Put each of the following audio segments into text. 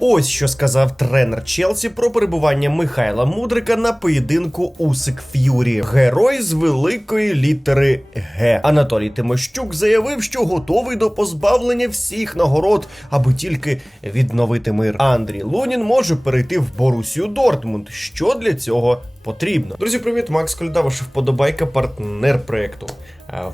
Ось що сказав тренер Челсі про перебування Михайла Мудрика на поєдинку Усик Ф'юрі. Герой з великої літери Г. Анатолій Тимощук заявив, що готовий до позбавлення всіх нагород, аби тільки відновити мир. Андрій Лунін може перейти в Борусію Дортмунд. Що для цього потрібно? Друзі, привіт, Макс Кольда, ваша вподобайка, партнер проекту. Е,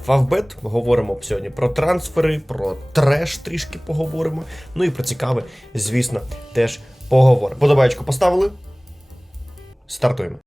Фавбет говоримо сьогодні про трансфери, про треш трішки поговоримо. Ну і про цікаве, звісно, теж поговоримо. Подобаєчку поставили? Стартуємо.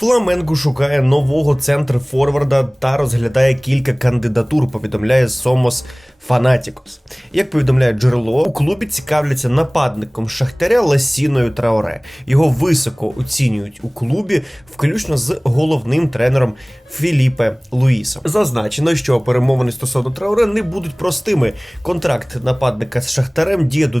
Фламенго шукає нового центру форварда та розглядає кілька кандидатур, повідомляє Сомос Фанатікос. Як повідомляє джерело, у клубі цікавляться нападником Шахтаря Ласіною Траоре. Його високо оцінюють у клубі, включно з головним тренером Філіпе Луїсом. Зазначено, що перемовини стосовно Траоре не будуть простими. Контракт нападника з Шахтарем діє до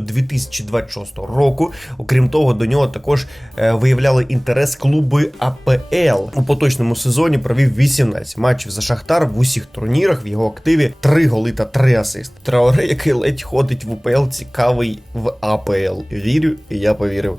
2026 року. Окрім того, до нього також е, виявляли інтерес клуби АПЛ. У поточному сезоні провів 18 матчів за Шахтар в усіх турнірах. В його активі 3 голи та 3 асисти. Траоре, який ледь ходить в УПЛ, цікавий в АПЛ. Вірю, і я повірив.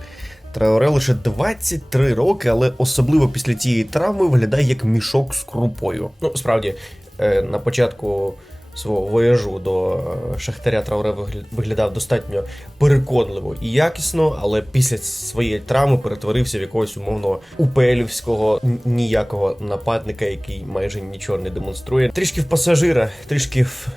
Траоре лише 23 роки, але особливо після цієї травми виглядає як мішок з крупою. Ну, справді, е, на початку свого вояжу до е, Шахтаря Трауре виглядав достатньо переконливо і якісно, але після своєї травми перетворився в якогось умовного упелівського ніякого нападника, який майже нічого не демонструє. Трішки в пасажира, трішки в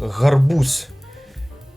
гарбуз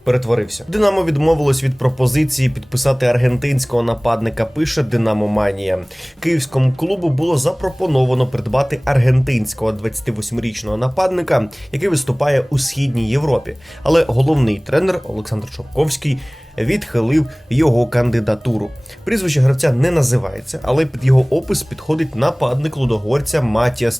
перетворився. Динамо відмовилось від пропозиції підписати аргентинського нападника. Пише Динамо Манія. Київському клубу було запропоновано придбати аргентинського 28-річного нападника, який виступає у східній Європі. Але головний тренер Олександр Шовковський відхилив його кандидатуру. Прізвище гравця не називається, але під його опис підходить нападник лудогорця Матіас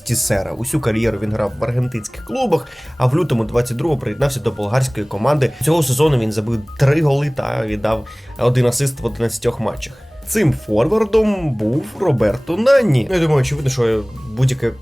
Тісера. Усю кар'єру він грав в аргентинських клубах, а в лютому 22-го приєднався до болгарської команди. Цього сезону він забив три голи та віддав один асист в 11 матчах. Цим форвардом був Роберто Нанні. Ну, я думаю, очевидно, що будь-яке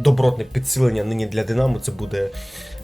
добротне підсилення нині для Динамо це буде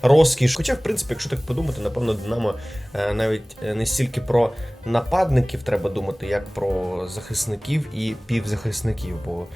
розкіш. Хоча, в принципі, якщо так подумати, напевно, Динамо е, навіть е, не стільки про нападників треба думати, як про захисників і півзахисників. Бо,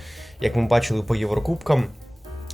як ми бачили по Єврокубкам,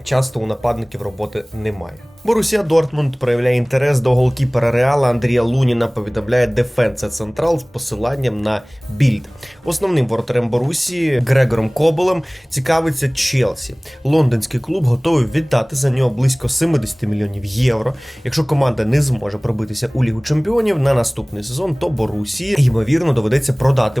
часто у нападників роботи немає. Борусія Дортмунд проявляє інтерес до голкіпера Реала Андрія Луніна, повідомляє Дефенса Централ з посиланням на більд. Основним воротарем Борусії Грегором Коболем цікавиться Челсі. Лондонський клуб готовий віддати за нього близько 70 мільйонів євро. Якщо команда не зможе пробитися у Лігу Чемпіонів на наступний сезон, то Борусії ймовірно доведеться продати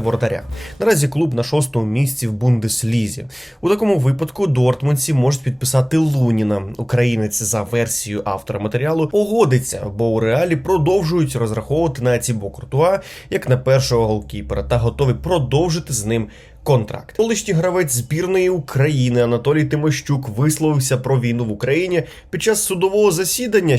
воротаря. Наразі клуб на шостому місці в Бундеслізі. У такому випадку Дортмундці можуть підписати Луніна. Українець за версією автора матеріалу погодиться, бо у реалі продовжують розраховувати на Цібо Куртуа як на першого голкіпера та готові продовжити з ним. Контракт. Колишній гравець збірної України Анатолій Тимощук висловився про війну в Україні під час судового засідання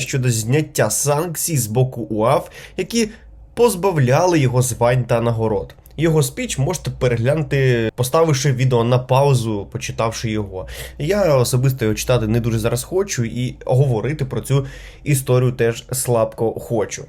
щодо зняття санкцій з боку УАФ, які позбавляли його звань та нагород. Його спіч можете переглянути, поставивши відео на паузу, почитавши його. Я особисто його читати не дуже зараз хочу, і говорити про цю історію теж слабко хочу.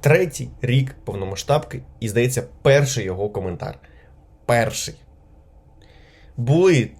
Третій рік повномасштабки, і здається, перший його коментар. Перший. Були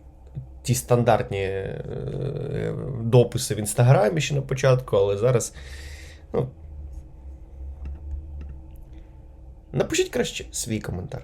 ті стандартні е, дописи в інстаграмі ще на початку, але зараз. Ну, Напишіть краще свій коментар.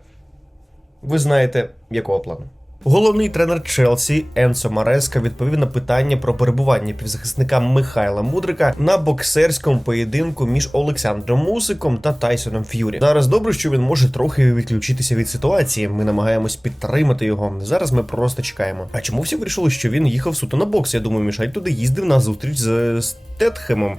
Ви знаєте, якого плану. Головний тренер Челсі Енсо Мареска відповів на питання про перебування півзахисника Михайла Мудрика на боксерському поєдинку між Олександром Мусиком та Тайсоном Ф'юрі. Зараз добре, що він може трохи відключитися від ситуації. Ми намагаємось підтримати його. Зараз ми просто чекаємо. А чому всі вирішили, що він їхав суто на бокс? Я думаю, Мішай туди їздив на зустріч з Стетхемом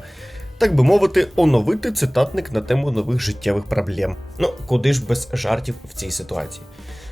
так би мовити, оновити цитатник на тему нових життєвих проблем. Ну, куди ж без жартів в цій ситуації.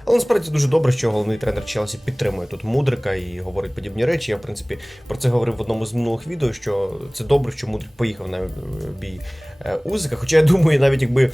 Але насправді дуже добре, що головний тренер Челсі підтримує тут мудрика і говорить подібні речі. Я, в принципі, про це говорив в одному з минулих відео, що це добре, що мудрик поїхав на бій е, Узика. Хоча я думаю, навіть якби.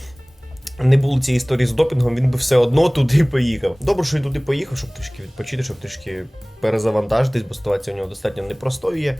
Не було цієї історії з допінгом, він би все одно туди поїхав. Добре, що він туди поїхав, щоб трішки відпочити, щоб трішки перезавантажитись, бо ситуація у нього достатньо непростою є.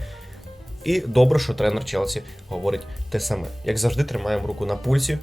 І добре, що тренер Челсі говорить те саме. Як завжди, тримаємо руку на пульсі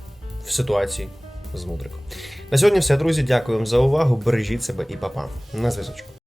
в ситуації з Мудриком. На сьогодні все, друзі. Дякую вам за увагу. Бережіть себе і па-па. На зв'язочку.